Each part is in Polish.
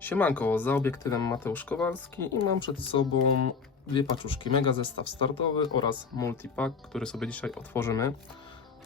Siemanko, za obiektywem Mateusz Kowalski i mam przed sobą dwie paczuszki Mega Zestaw Startowy oraz Multipack, który sobie dzisiaj otworzymy.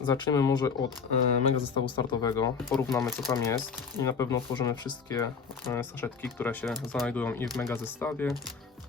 Zaczniemy może od e, Mega Zestawu Startowego, porównamy co tam jest i na pewno otworzymy wszystkie e, saszetki, które się znajdują i w Mega Zestawie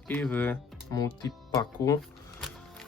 i w Multipacku.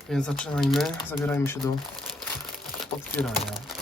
Więc zaczynajmy, zabierajmy się do otwierania.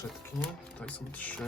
Saszetki. Tutaj są trzy.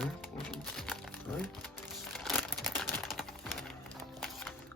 Tutaj.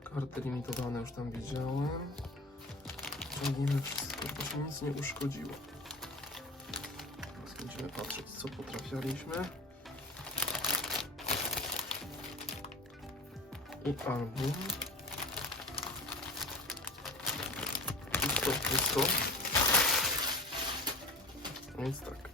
Karty limitowane już tam widziałem. Ciągniemy wszystko, żeby się nic nie uszkodziło. Teraz będziemy patrzeć, co potrafialiśmy. I album. Pusto, pusto. Więc tak.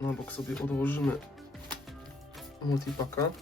Na bok sobie odłożymy multipaka.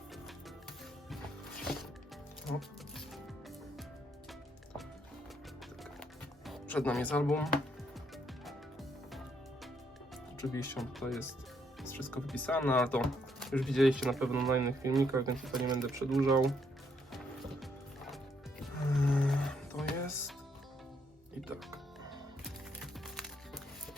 O. Przed nami jest album. Oczywiście tutaj jest, jest wszystko wypisane, ale to już widzieliście na pewno na innych filmikach, więc tutaj nie będę przedłużał.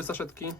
Trzy saszetki.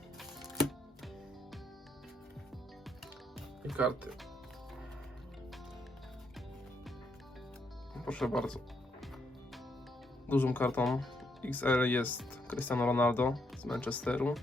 I karty. Proszę bardzo. Dużą kartą XL jest Cristiano Ronaldo z Manchesteru.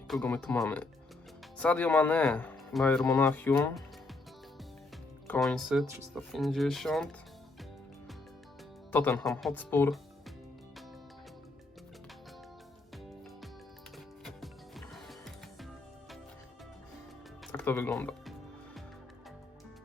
I kogo my tu mamy? Sadio Mane, Bayern Monachium. Coinsy 350. Tottenham Hotspur. Tak to wygląda.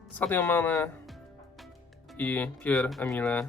Sadio Mane i Pierre-Emile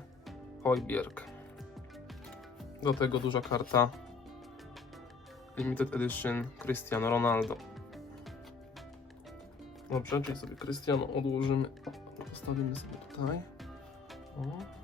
Hojbjerg. Do tego duża karta Limited Edition Cristiano Ronaldo. Dobrze, czyli sobie Cristiano odłożymy. Postawimy sobie tutaj. O.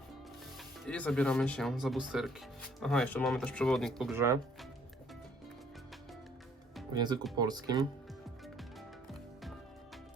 I zabieramy się za boosterki. Aha, jeszcze mamy też przewodnik po grze. W języku polskim.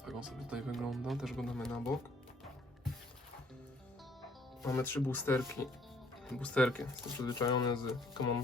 Tak on sobie tutaj wygląda, też go damy na bok. Mamy trzy boosterki. Boosterki, jestem przyzwyczajony z Common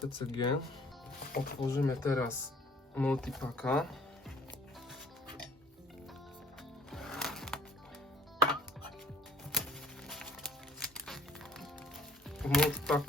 TCG. Otworzymy teraz multipaka.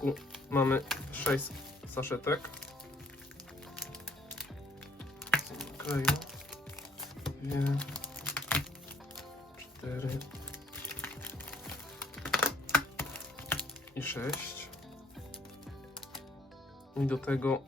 Multipaku mamy 6 saszetek. Kleju. Dwie, cztery i sześć. I do tego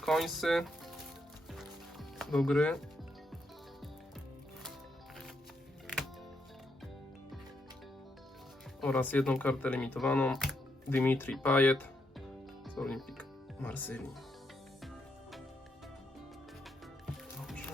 końsy do gry. oraz jedną kartę limitowaną Dimitri Payet z Olympique Marsylii. Dobrze.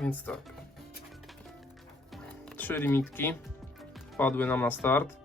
Więc tak. Trzy limitki wpadły nam na start.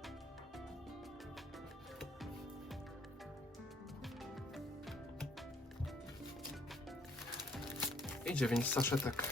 I 9 saszetek.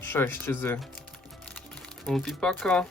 6 z multipaka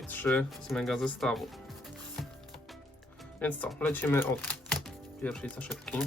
3 z mega zestawu. Więc co, lecimy od pierwszej saszetki.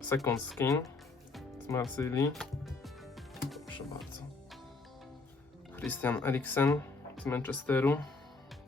Second Skin z Marsylii. Proszę bardzo. Christian Eriksen z Manchesteru.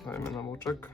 Dajemy na boczek.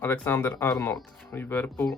Alexander Arnold, Liverpool.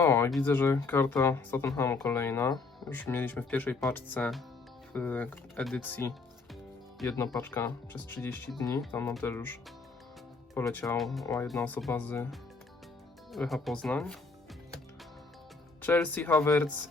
O, i widzę, że karta z Tottenhamu kolejna. Już mieliśmy w pierwszej paczce w edycji jedna paczka przez 30 dni. Tam nam też już poleciała jedna osoba z Lecha Poznań. Chelsea Havertz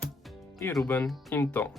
i Ruben Pinto.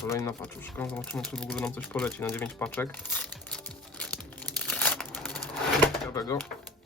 Kolejna paczuszka. Zobaczymy, czy w ogóle nam coś poleci na 9 paczek. Ciekawego.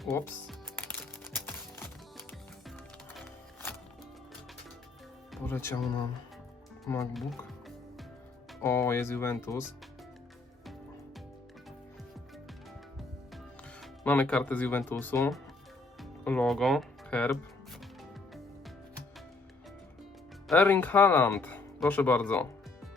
Ups. Poleciał nam MacBook. O, jest Juventus. Mamy kartę z Juventusu. Logo, herb. Erling Haaland. Proszę bardzo.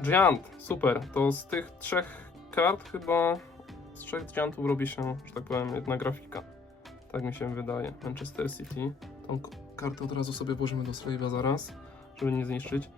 Giant, super. To z tych trzech kart chyba z trzech Giantów robi się, że tak powiem, jedna grafika. Tak mi się wydaje. Manchester City. Tą kartę od razu sobie włożymy do Slave'a zaraz, żeby nie zniszczyć.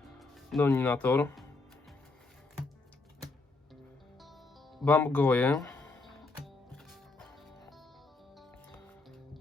Dominator. Bamgoje.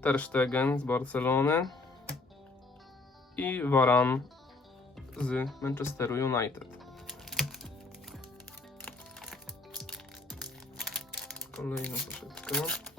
Ter Stegen z Barcelony. I Varan z Manchesteru United. Kolejna poszytka.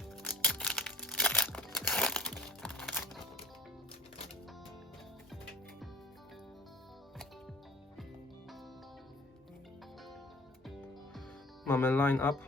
Mamy line-up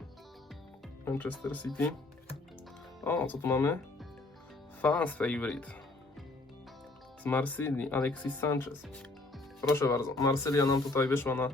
Manchester City. O, co tu mamy? Fans favorite. Z Marsylii, Alexis Sanchez. Proszę bardzo, Marsylia nam tutaj wyszła na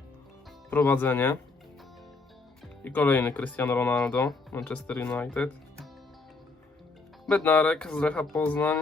prowadzenie. I kolejny Cristiano Ronaldo, Manchester United. Bednarek z Lecha Poznań.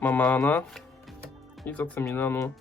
Mamana. I z AC Milanu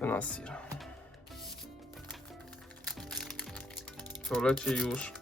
Benassir. To leci już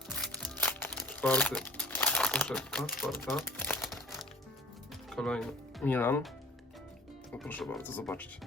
czwarty. Poszetka, czwarta. Kolejny Milan. Proszę bardzo, zobaczcie.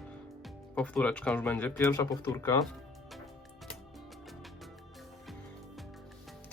Powtóreczka już będzie. Pierwsza powtórka.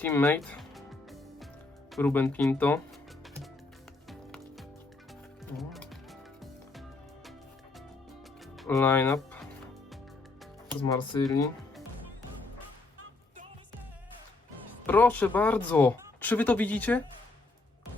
Teammate. Ruben Pinto. Line-up z Marsylii. Proszę bardzo! Czy wy to widzicie?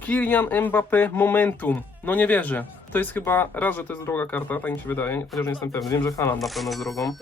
Kylian Mbappé Momentum. No nie wierzę. To jest chyba, raz, że to jest droga karta, tak mi się wydaje, chociaż nie jestem pewny. Wiem, że Haaland na pewno jest drogą.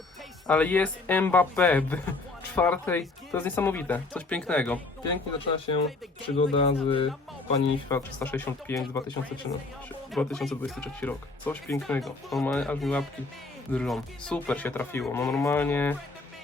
Ale jest Mbappé w czwartej. To jest niesamowite. Coś pięknego. Pięknie zaczyna się przygoda z Pani Świat 365 2013 2023 rok. Coś pięknego. Normalnie aż mi łapki drżą. Super się trafiło. No normalnie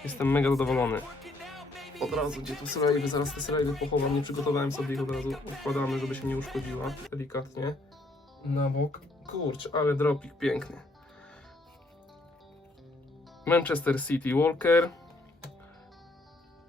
jestem mega zadowolony. Od razu, gdzie tu slajdy, zaraz te slajdy pochowam, nie przygotowałem sobie ich od razu, odkładamy, żeby się nie uszkodziła, delikatnie, na bok. Kurczę, ale dropik piękny. Manchester City Walker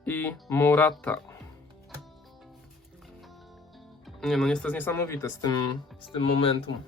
i Morata. Nie no, jest to jest niesamowite z tym, z tym momentum.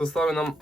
Zostały nam,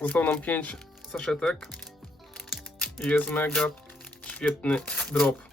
zostało nam 5 saszetek jest mega świetny drop.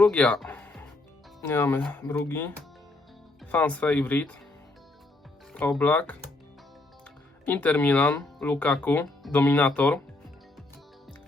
Brugia. Nie mamy Brugi. Fans favorite. Oblak. Inter Milan. Lukaku. Dominator.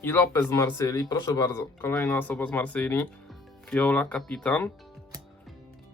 I Lopez z Marsylii. Proszę bardzo. Kolejna osoba z Marsylii. Fiola, kapitan.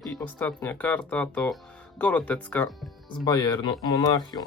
I ostatnia karta to Golotecka z Bayernu Monachium.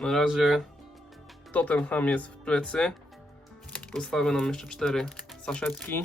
Na razie Tottenham jest w plecy. Zostały nam jeszcze cztery saszetki.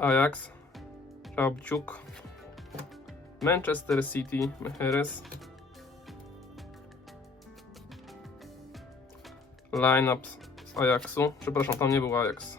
Ajax, Rabciuk, Manchester City, Mecheres, Lineup z Ajaxu. Przepraszam, tam nie był Ajax.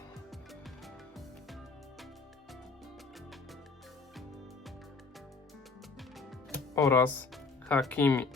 Oraz Hakimi.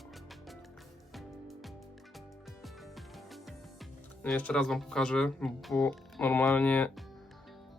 No Jeszcze raz Wam pokażę, bo normalnie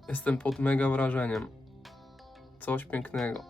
Jestem pod mega wrażeniem. Coś pięknego.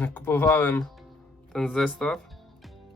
Jak kupowałem ten zestaw,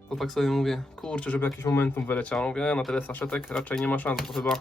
to tak sobie mówię, kurczę, żeby jakiś momentum wyleciało. Mówię, na tyle saszetek raczej nie ma szans, bo chyba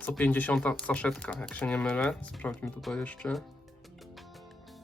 co 50 saszetka, jak się nie mylę. Sprawdźmy tutaj jeszcze.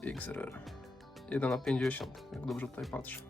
XRR. 1 na 50, jak dobrze tutaj patrzę.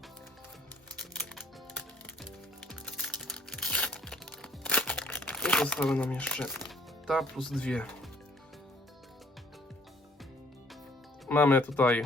zostały nam jeszcze ta plus dwie. Mamy tutaj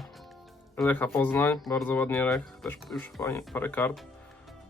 Lecha Poznań, bardzo ładnie Lech, też już fajnie, parę kart.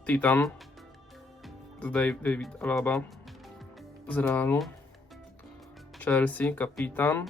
Titan z Dave, David Alaba z Realu. Chelsea, kapitan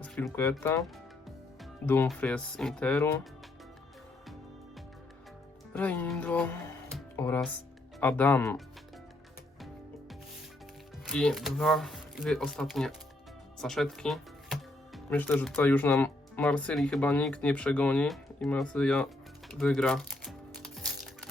z Pilqueta. Dumfries z Interu. Reindro oraz Adan. I dwa, dwie ostatnie saszetki. Myślę, że tutaj już nam Marsylii chyba nikt nie przegoni i Marsylia wygra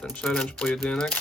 ten challenge pojedynek.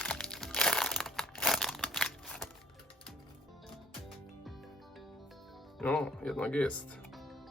No, jednak jest.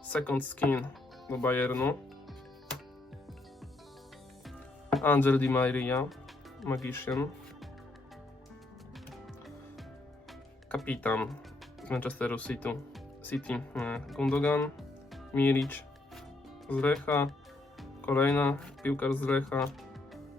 Second skin do Bayernu. Angel Di Maria, Magician. Kapitan Manchesteru City, City e, Gundogan. Milic z Lecha. Kolejna piłkarz z Lecha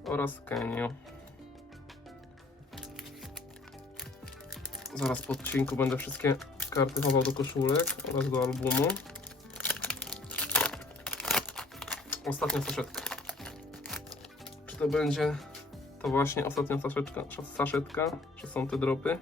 oraz Kenio. Zaraz po odcinku będę wszystkie karty chował do koszulek oraz do albumu. Ostatnia saszetka. Czy to będzie to właśnie ostatnia saszetka, saszetka? Czy są te dropy?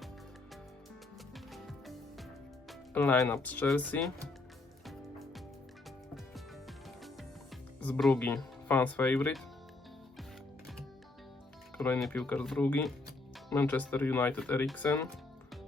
Line-up z Chelsea. Z Brugi. Fans favorite. Kolejny piłkarz z Brugi. Manchester United Eriksen.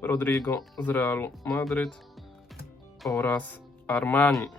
Rodrigo z Realu Madryt oraz Armani.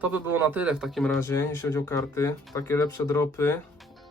To by było na tyle w takim razie, jeśli chodzi o karty. Takie lepsze dropy,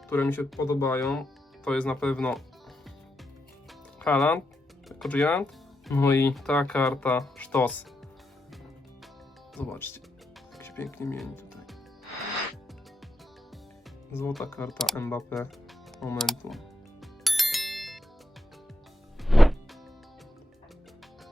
które mi się podobają, to jest na pewno Haaland, Kodziant, no i ta karta Sztos. Zobaczcie, jak się pięknie mieni tutaj. Złota karta Mbappé Momentum.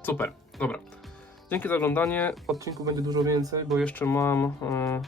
Super, dobra. Dzięki za oglądanie. Odcinku będzie dużo więcej, bo jeszcze mam e,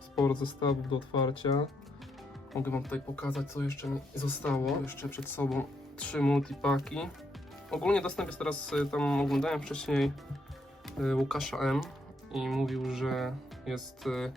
sporo zestawów do otwarcia. Mogę Wam tutaj pokazać, co jeszcze mi zostało. Jeszcze przed sobą trzy multipaki. Ogólnie dostęp jest teraz, e, tam oglądałem wcześniej e, Łukasza M i mówił, że jest e,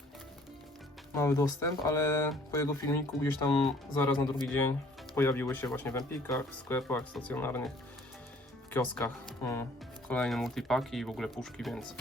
mały dostęp, ale po jego filmiku gdzieś tam zaraz na drugi dzień pojawiły się właśnie w Empikach, w sklepach stacjonarnych, w kioskach kolejne multipaki i w ogóle puszki, więc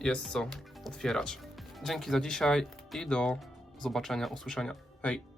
jest co otwierać. Dzięki za dzisiaj i do zobaczenia, usłyszenia. Hej!